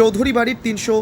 চৌধুরী বাড়ির তিনশো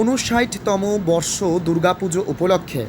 উনষাটতম বর্ষ দুর্গাপুজো উপলক্ষে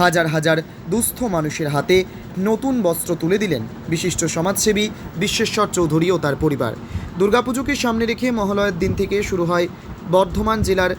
হাজার হাজার দুস্থ মানুষের হাতে নতুন বস্ত্র তুলে দিলেন বিশিষ্ট সমাজসেবী বিশ্বেশ্বর চৌধুরী ও তার পরিবার। দুর্গাপুজোকে সামনে রেখে মহালয়ের দিন থেকে শুরু হয় বর্ধমান জেলার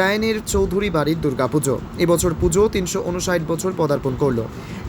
রায়নের চৌধুরী বাড়ির দুর্গাপুজো। এবছর পুজো তিনশো উনষাট বছর পদার্পণ করল।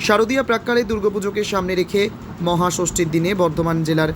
শারদীয়া প্রাককালে দুর্গাপুজোকে সামনে রেখে মহাষষ্ঠীর দিনে বর্ধমান জেলার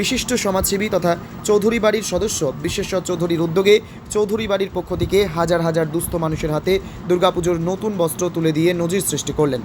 বিশিষ্ট সমাজসেবী তথা চৌধুরী বাড়ির সদস্য বিশ্বেশ্বর চৌধুরীর উদ্যোগে চৌধুরী বাড়ির পক্ষ থেকে হাজার হাজার দুস্থ মানুষের হাতে দুর্গাপুজোর নতুন বস্ত্র তুলে দিয়ে নজির সৃষ্টি করলেন।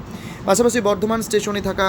পাশাপাশি বর্ধমান স্টেশনে থাকা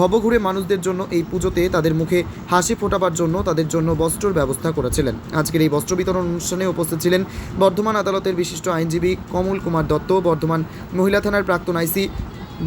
ভবঘুরে মানুষদের জন্য এই পুজোতে তাদের মুখে হাসি ফোটাবার জন্য তাদের জন্য বস্ত্রর ব্যবস্থা করেছিলেন। আজকের এই বস্ত্র বিতরণ অনুষ্ঠানে উপস্থিত ছিলেন বর্ধমান আদালতের বিশিষ্ট আইনজীবী কমল কুমার দত্ত, বর্ধমান মহিলা থানার প্রাক্তন আইসি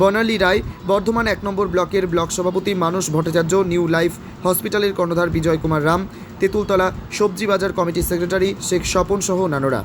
বনালী রায়, বর্ধমান এক নম্বর ব্লকের ব্লক সভাপতি মানস ভট্টাচার্য, নিউ লাইফ হসপিটালের কর্ণধার বিজয় কুমার রাম, তেঁতুলতলা সবজি বাজার কমিটির সেক্রেটারি শেখ স্বপন সহ অন্যান্যরা।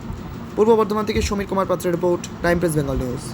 পূর্ব বর্ধমান থেকে সমীর কুমার পাত্রের report, time press Bengal news.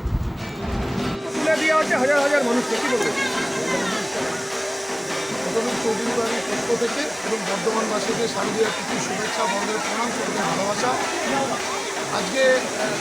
আজকে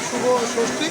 শুভ ষষ্ঠী।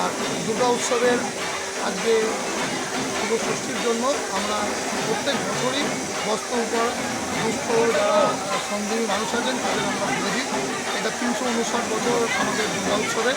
আর দুর্গা উৎসবের আজকে শুভ ষষ্ঠীর জন্য আমরা প্রত্যেক বছরই বস্ত্র উপর দুস্থ যারা সঙ্গী মানুষ আছেন তাদের আমরা তুলে দিই। এটা তিনশো উনষাট বছর আমাদের দুর্গা উৎসবে।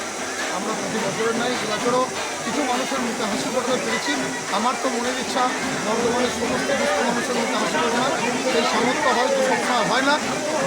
আমরা প্রতি বছরের নাই এবছরও কিছু মানুষের মুখে হাসি ফোটাতে পেরেছি। আমার তো মনের ইচ্ছা বর্ধমানের সমস্ত দুস্থ মানুষের মুখে হাসি ফোটানোর। সেই সামর্থ্য হয়তো সবসময় হয় না।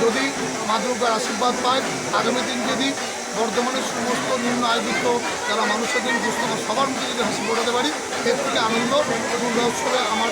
যদি মা দুর্গার আশীর্বাদ পায়, আগামী দিন যদি বর্ধমানের সমস্ত নিম্ন আয়যুক্ত যারা মানুষের দিন দুস্থ মানুষ সবার মুখে যদি হাসি ফোটাতে পারি এর থেকে আনন্দ দুর্গা উৎসবে আমার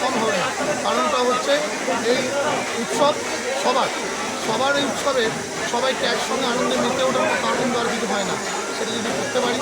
কম হবে। কারণটা হচ্ছে এই উৎসব সবার সবার এই উৎসবে সবাইকে একসঙ্গে আনন্দে মেতে ওঠার মতো আনন্দ আর কিছু হয় না। সেটা যদি করতে পারি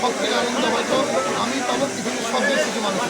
সব থেকে আনন্দ হয়তো আমি পাবো পৃথিবীর সব দেশ কিছু মানুষ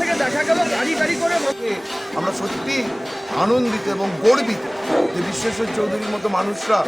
থেকে দেখা গেল গাড়ি গাড়ি করে আমরা সত্যি আনন্দিত এবং গর্বিত। যে বিশ্বেশ্বর চৌধুরীর মতো মানুষরা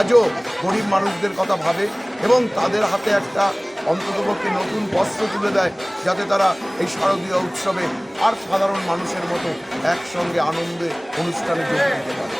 আজও গরিব মানুষদের কথা ভাবে এবং তাদের হাতে একটা অন্ততপক্ষে নতুন বস্ত্র তুলে দেয় যাতে তারা এই শারদীয় উৎসবে আর সাধারণ মানুষের মতো একসঙ্গে আনন্দে অনুষ্ঠানে যোগ দিতে পারে।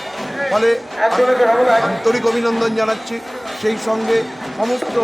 ফলে আন্তরিক অভিনন্দন জানাচ্ছি। সেই সঙ্গে সমস্ত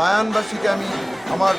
রায়ানবাসীকে আমি আমার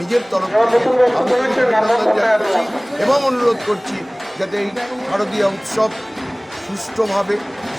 নিজের তরফ থেকে অভিনন্দন জানাচ্ছি এবং অনুরোধ করছি যাতে এই শারদীয় উৎসব সুষ্ঠুভাবে,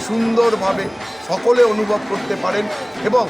সুন্দরভাবে সকলে অনুভব করতে পারেন এবং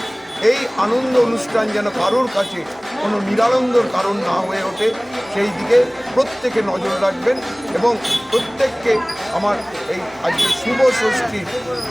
এই আনন্দ অনুষ্ঠান যেন কারোর কাছে কোনো নিরানন্দর কারণ না হয়ে ওঠে, সেই দিকে প্রত্যেকে নজর রাখবেন এবং প্রত্যেককে আমার এই আজকে শুভ ষষ্ঠী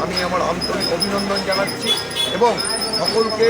আমি আমার আন্তরিক অভিনন্দন জানাচ্ছি এবং সকলকে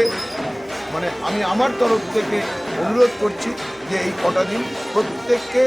মানে আমি আমার তরফ থেকে অনুরোধ করছি যে এই কটা দিন প্রত্যেককে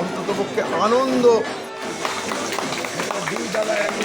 অন্ততপক্ষে আনন্দ তারা এখন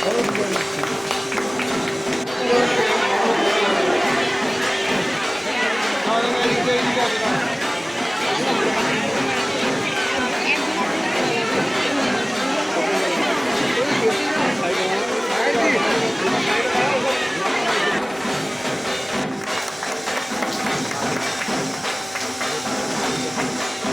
খরচ করে